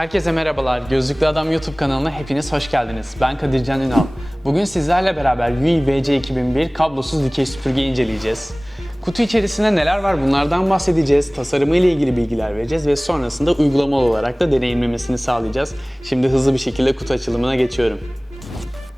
Herkese merhabalar. Gözlüklü Adam YouTube kanalına hepiniz hoş geldiniz. Ben Kadircan Ünal. Bugün sizlerle beraber Yui VC2001 kablosuz dikey süpürge inceleyeceğiz. Kutu içerisinde neler var bunlardan bahsedeceğiz, tasarımı ile ilgili bilgiler vereceğiz ve sonrasında uygulamalı olarak da deneyimlemesini sağlayacağız. Şimdi hızlı bir şekilde kutu açılımına geçiyorum.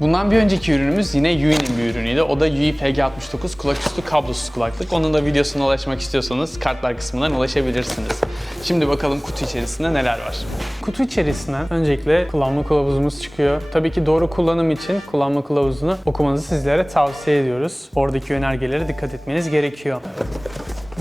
Bundan bir önceki ürünümüz yine Yui'nin bir ürünüydü. O da Yui PG69 kulaküstü kablosuz kulaklık. Onun da videosuna ulaşmak istiyorsanız kartlar kısmından ulaşabilirsiniz. Şimdi bakalım kutu içerisinde neler var. Kutu içerisinden öncelikle kullanma kılavuzumuz çıkıyor. Tabii ki doğru kullanım için kullanma kılavuzunu okumanızı sizlere tavsiye ediyoruz. Oradaki önergelere dikkat etmeniz gerekiyor.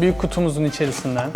Büyük kutumuzun içerisinden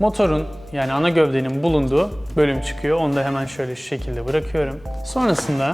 motorun yani ana gövdenin bulunduğu bölüm çıkıyor. Onu da hemen şöyle şu şekilde bırakıyorum. Sonrasında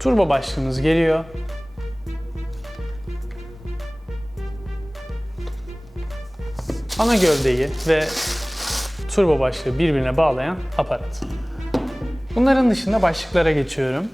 turbo başlığımız geliyor. Ana gövdeyi ve turbo başlığı birbirine bağlayan aparat. Bunların dışında başlıklara geçiyorum.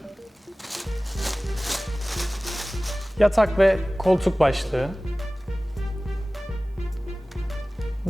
Yatak ve koltuk başlığı.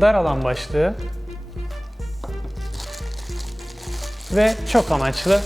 Dar alan başlığı. Ve çok amaçlı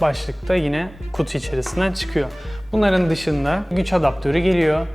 başlıkta yine kutu içerisinden çıkıyor. Bunların dışında güç adaptörü geliyor.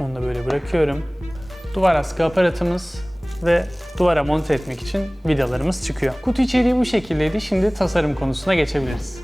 Onu da böyle bırakıyorum. Duvar askı aparatımız ve duvara monte etmek için vidalarımız çıkıyor. Kutu içeriği bu şekildeydi. Şimdi tasarım konusuna geçebiliriz.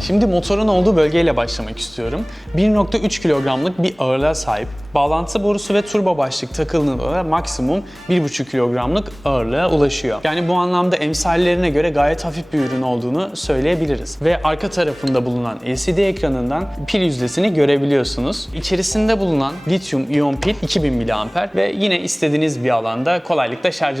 Şimdi motorun olduğu bölgeyle başlamak istiyorum. 1.3 kilogramlık bir ağırlığa sahip. Bağlantı borusu ve turbo başlık takıldığında da maksimum 1.5 kilogramlık ağırlığa ulaşıyor. Yani bu anlamda emsallerine göre gayet hafif bir ürün olduğunu söyleyebiliriz. Ve arka tarafında bulunan LCD ekranından pil yüzdesini görebiliyorsunuz. İçerisinde bulunan lityum iyon pil 2000 mAh ve yine istediğiniz bir alanda kolaylıkla şarj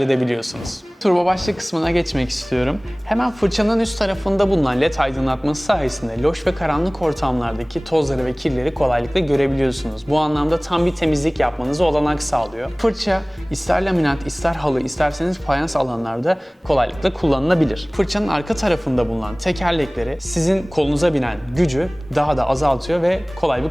edebiliyorsunuz. Turbo başlık kısmına geçmek istiyorum. Hemen fırçanın üst tarafında bulunan led aydınlatması sayesinde loş ve karanlık ortamlardaki tozları ve kirleri kolaylıkla görebiliyorsunuz. Bu anlamda tam bir temizlik yapmanıza olanak sağlıyor. Fırça ister laminat, ister halı, isterseniz fayans alanlarda kolaylıkla kullanılabilir. Fırçanın arka tarafında bulunan tekerlekleri sizin kolunuza binen gücü daha da azaltıyor ve kolay bir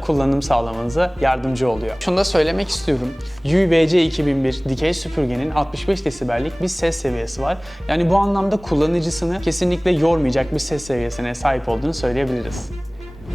kullanım sağlamanıza yardımcı oluyor. Şunu da söylemek istiyorum. UVC 2001 dikey süpürgenin 65 desibellik bir ses seviyesi var. Yani bu anlamda kullanıcısını kesinlikle yormayacak bir ses seviyesine sahip olduğunu söyleyebiliriz.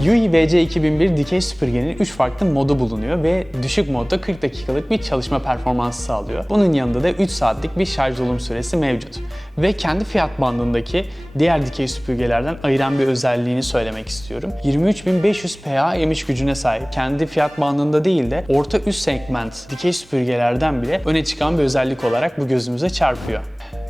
Yui VC2001 dikey süpürgenin 3 farklı modu bulunuyor ve düşük modda 40 dakikalık bir çalışma performansı sağlıyor. Bunun yanında da 3 saatlik bir şarj dolum süresi mevcut. Ve kendi fiyat bandındaki diğer dikey süpürgelerden ayıran bir özelliğini söylemek istiyorum. 23.500 PA emiş gücüne sahip. Kendi fiyat bandında değil de orta üst segment dikey süpürgelerden bile öne çıkan bir özellik olarak bu gözümüze çarpıyor.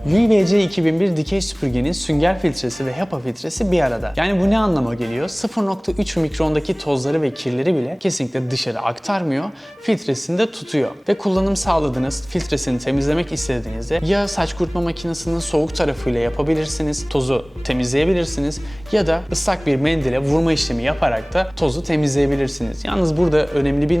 UVC 2001 dikey süpürgenin sünger filtresi ve HEPA filtresi bir arada. Yani bu ne anlama geliyor? 0.3 mikrondaki tozları ve kirleri bile kesinlikle dışarı aktarmıyor, filtresini de tutuyor. Ve kullanım sağladığınız filtresini temizlemek istediğinizde ya saç kurutma makinesinin soğuk tarafıyla yapabilirsiniz, tozu temizleyebilirsiniz ya da ıslak bir mendile vurma işlemi yaparak da tozu temizleyebilirsiniz. Yalnız burada önemli bir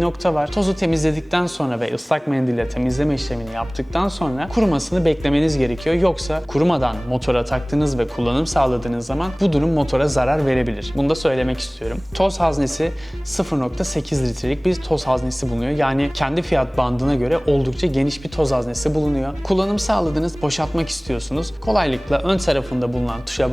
nokta var. Tozu temizledikten sonra ve ıslak mendille temizleme işlemini yaptıktan sonra kurumasını beklemeniz gerekiyor. Yoksa kurumadan motora taktığınız ve kullanım sağladığınız zaman bu durum motora zarar verebilir. Bunu da söylemek istiyorum. Toz haznesi 0.8 litrelik bir toz haznesi bulunuyor. Yani kendi fiyat bandına göre oldukça geniş bir toz haznesi bulunuyor. Kullanım sağladığınız, boşaltmak istiyorsunuz. Kolaylıkla ön tarafında bulunan tuşa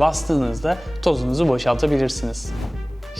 bastığınızda tozunuzu boşaltabilirsiniz.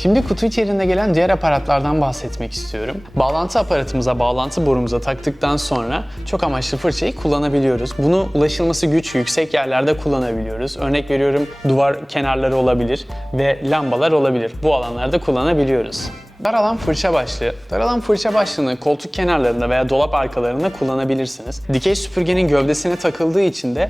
Şimdi kutu içerisinde gelen diğer aparatlardan bahsetmek istiyorum. Bağlantı aparatımıza, bağlantı borumuza taktıktan sonra çok amaçlı fırçayı kullanabiliyoruz. Bunu ulaşılması güç, yüksek yerlerde kullanabiliyoruz. Örnek veriyorum duvar kenarları olabilir ve lambalar olabilir. Bu alanlarda kullanabiliyoruz. Daralan fırça başlığı. Daralan fırça başlığını koltuk kenarlarında veya dolap arkalarında kullanabilirsiniz. Dikey süpürgenin gövdesine takıldığı için de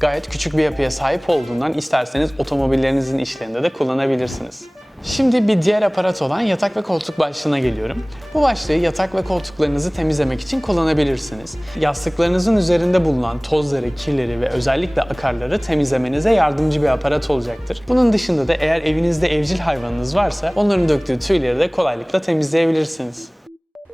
gayet küçük bir yapıya sahip olduğundan isterseniz otomobillerinizin işlerinde de kullanabilirsiniz. Şimdi bir diğer aparat olan yatak ve koltuk başlığına geliyorum. Bu başlığı yatak ve koltuklarınızı temizlemek için kullanabilirsiniz. Yastıklarınızın üzerinde bulunan tozları, kirleri ve özellikle akarları temizlemenize yardımcı bir aparat olacaktır. Bunun dışında da eğer evinizde evcil hayvanınız varsa onların döktüğü tüyleri de kolaylıkla temizleyebilirsiniz.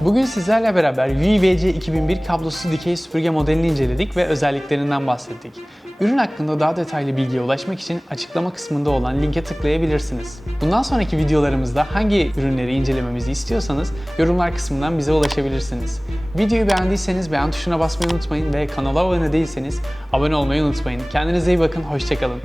Bugün sizlerle beraber UVC 2001 kablosuz dikey süpürge modelini inceledik ve özelliklerinden bahsettik. Ürün hakkında daha detaylı bilgiye ulaşmak için açıklama kısmında olan linke tıklayabilirsiniz. Bundan sonraki videolarımızda hangi ürünleri incelememizi istiyorsanız yorumlar kısmından bize ulaşabilirsiniz. Videoyu beğendiyseniz beğen tuşuna basmayı unutmayın ve kanala abone değilseniz abone olmayı unutmayın. Kendinize iyi bakın, hoşçakalın.